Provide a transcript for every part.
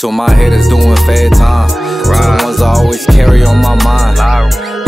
To my haters doing fair time. To the ones I always carry on my mind.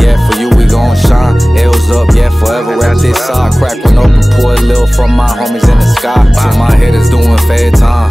Yeah, for you we gon' shine. L's up, yeah, forever rap this side. Crack one open, pour a little from my homies in the sky. To my haters doing fair time.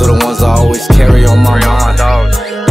To the ones I always carry on my mind.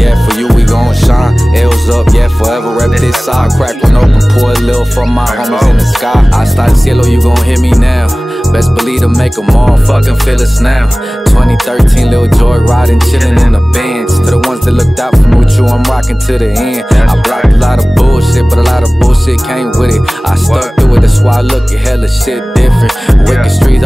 Yeah, for you we gon' shine. L's up, yeah, forever rap this side. Crack one open, pour a little from my homies in the sky. I started cielo, you gon' hear me now. Best believe to make them all fucking feel us now. 2013, Lil Joy riding, chillin' in the bench. To the ones that looked out for me with you, I'm rocking to the end. I blocked a lot of bullshit, but a lot of bullshit came with it. I stuck through it, that's why I look at hella shit different. Wicked streets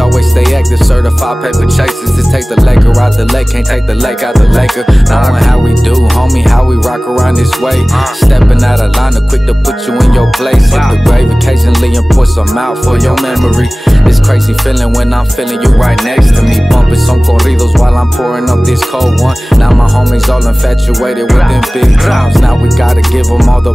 always stay active, certified paper chasers. Just take the Laker out the lake, can't take the lake out the Laker. Knowing how we do, homie, how rock around this way. Stepping out of line, quick to put you in your place. Hit the grave occasionally and pour some out for your memory. This crazy feeling when I'm feeling you right next to me. Bumping some corridos while I'm pouring up this cold one. Now my homies all infatuated with them big drums. Now we gotta give them all the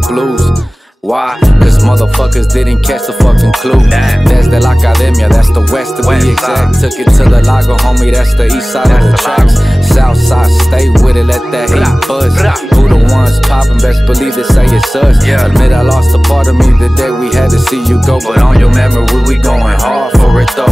blues. Why? Cause motherfuckers didn't catch the fucking clue. That's the La Academia, that's the west to be exact. Took it to the Lago, homie, that's the east side of the tracks. South side, stay with it, let that heat buzz. Say it's us. Admit I lost a part of me the day we had to see you go. But on your memory, we going hard for it though.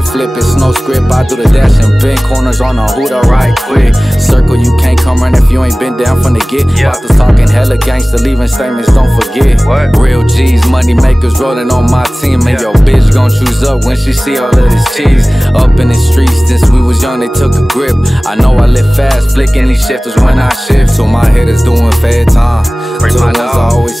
It flip. No script. I do the dash and bend corners on a hoot, right quick. Circle, you can't come run if you ain't been down from the get. Yeah. Doctors talking hella gangster, leaving statements, don't forget. What? Real G's, money makers rolling on my team. And your bitch gon' choose up when she see all of this cheese. Up in the streets, since we was young, they took a grip. I know I live fast, flicking these shifters when I shift. So my hitters doing fair time. To my ones I always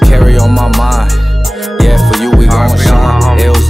carry on my mind. Yeah,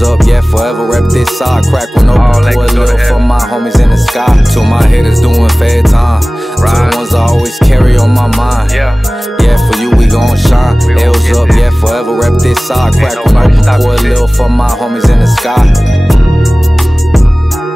my shine. homies. L's up, yeah, forever rep this side. Crack one open, pour a little for my homies in the sky. To my hitters doing fair time. To Right. the ones I always carry on my mind. Yeah. Yeah, for you we gon' shine. We L's up, there. yeah, forever rep this side. Crack one open, pour a little for my homies in the sky.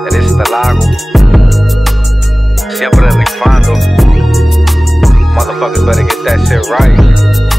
Eres este lago. Siempre rifando. Motherfuckers better get that shit right.